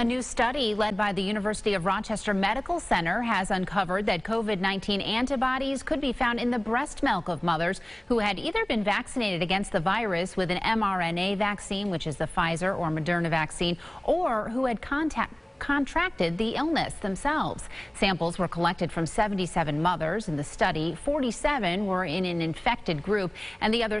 A new study led by the University of Rochester Medical Center has uncovered that COVID-19 antibodies could be found in the breast milk of mothers who had either been vaccinated against the virus with an mRNA vaccine, which is the Pfizer or Moderna vaccine, or who had contact contracted the illness themselves. Samples were collected from 77 mothers in the study. 47 were in an infected group and the other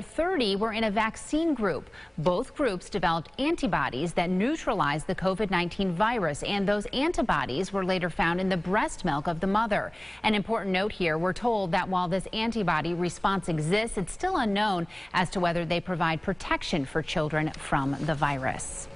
30 were in a vaccine group. Both groups developed antibodies that neutralized the COVID-19 virus and those antibodies were later found in the breast milk of the mother. An important note here, we're told that while this antibody response exists, it's still unknown as to whether they provide protection for children from the virus.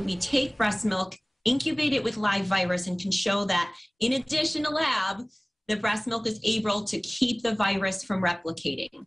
We take breast milk, incubate it with live virus, and can show that in addition to lab, the breast milk is able to keep the virus from replicating.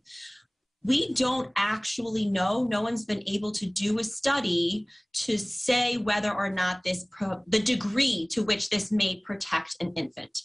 We don't actually know, no one's been able to do a study to say whether or not this, pro- the degree to which this may protect an infant.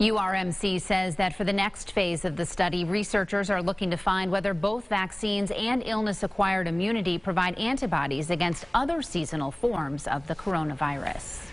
URMC says that for the next phase of the study, researchers are looking to find whether both vaccines and illness-acquired immunity provide antibodies against other seasonal forms of the coronavirus.